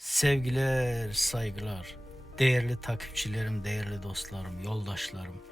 Sevgiler, saygılar. Değerli takipçilerim, değerli dostlarım, yoldaşlarım.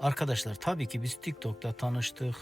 Arkadaşlar tabii ki biz TikTok'ta tanıştık,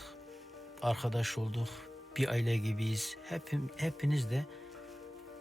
arkadaş olduk, bir aile gibiyiz. Hepim, hepiniz de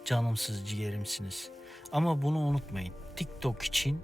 canımsız ciğerimsiniz. Ama bunu unutmayın. TikTok için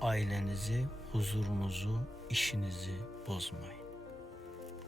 ailenizi, huzurunuzu, işinizi bozmayın.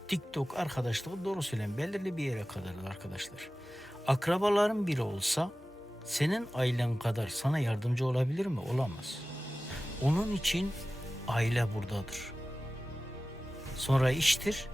TikTok arkadaşlığı doğru söyleyin belirli bir yere kadardır arkadaşlar. Akrabaların biri olsa senin ailen kadar sana yardımcı olabilir mi? Olamaz. Onun için aile buradadır. Sonra iştir.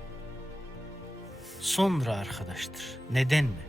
Sonra arkadaştır. Neden mi?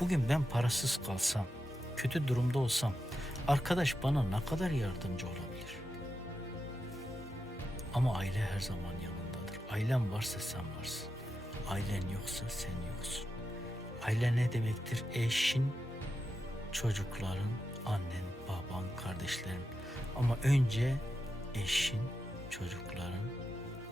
Bugün ben parasız kalsam, kötü durumda olsam arkadaş bana ne kadar yardımcı olabilir? Ama aile her zaman yanındadır. Ailen varsa sen varsın. Ailen yoksa sen yoksun. Aile ne demektir? Eşin, çocukların, annen, baban, kardeşlerin. Ama önce eşin, çocukların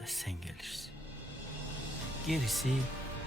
ve sen gelirsin. Gerisi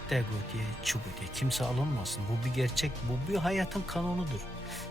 dego diye, çubu diye. Kimse alınmasın. Bu bir gerçek. Bu bir hayatın kanunudur.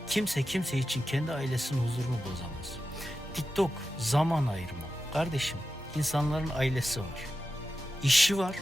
Kimse kimse için kendi ailesinin huzurunu bozamaz. TikTok zaman ayırma. Kardeşim insanların ailesi var. işi var.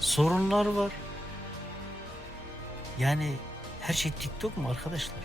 Sorunlar var. Yani her şey TikTok mu arkadaşlar?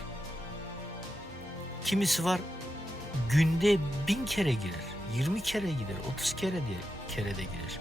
Kimisi var günde bin kere girer, 20 kere gider, 30 kere de, kere de girer.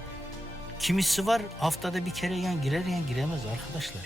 Kimisi var haftada bir kere yan girer yan giremez arkadaşlar.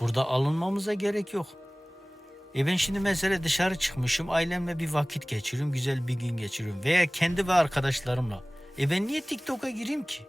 Burada alınmamıza gerek yok. E ben şimdi mesela dışarı çıkmışım ailemle bir vakit geçiriyorum, güzel bir gün geçiriyorum veya kendi ve arkadaşlarımla. E ben niye TikTok'a gireyim ki?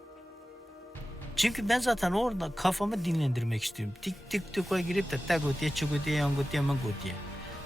Çünkü ben zaten orada kafamı dinlendirmek istiyorum. Tik TikTok'a girip de tagotiye, çugotiye, yangotiye, mangotiye.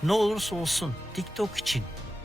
Ne olursa olsun TikTok için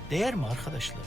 değer mi arkadaşlar?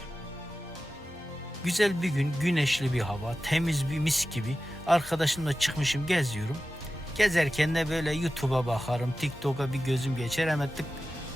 Güzel bir gün, güneşli bir hava, temiz bir mis gibi arkadaşımla çıkmışım geziyorum. Gezerken de böyle YouTube'a bakarım, TikTok'a bir gözüm geçer hemen tık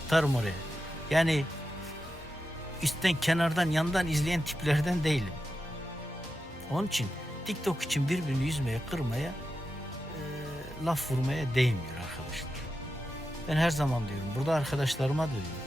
tarım oraya. Yani üstten, kenardan, yandan izleyen tiplerden değilim. Onun için TikTok için birbirini yüzmeye, kırmaya, e, laf vurmaya değmiyor arkadaşlar. Ben her zaman diyorum, burada arkadaşlarıma da diyorum.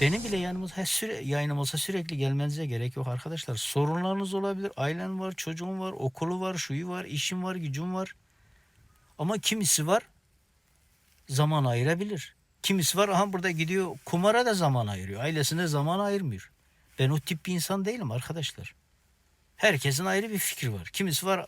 Benim bile yanımız her süre yayınım olsa sürekli gelmenize gerek yok arkadaşlar. Sorunlarınız olabilir. Ailen var, çocuğun var, okulu var, şuyu var, işin var, gücün var. Ama kimisi var zaman ayırabilir. Kimisi var aha burada gidiyor kumara da zaman ayırıyor. Ailesine zaman ayırmıyor. Ben o tip bir insan değilim arkadaşlar. Herkesin ayrı bir fikri var. Kimisi var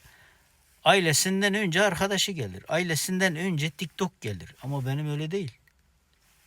ailesinden önce arkadaşı gelir. Ailesinden önce TikTok gelir. Ama benim öyle değil.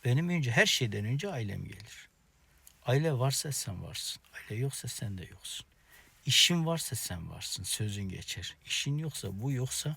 Benim önce her şeyden önce ailem gelir. Aile varsa sen varsın. Aile yoksa sen de yoksun. İşin varsa sen varsın. Sözün geçer. İşin yoksa bu yoksa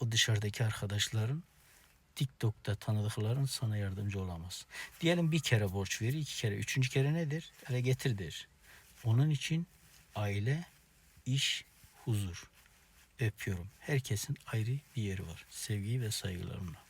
o dışarıdaki arkadaşların TikTok'ta tanıdıkların sana yardımcı olamaz. Diyelim bir kere borç verir, iki kere, üçüncü kere nedir? Hele getir der. Onun için aile, iş, huzur. Öpüyorum. Herkesin ayrı bir yeri var. Sevgi ve saygılarımla.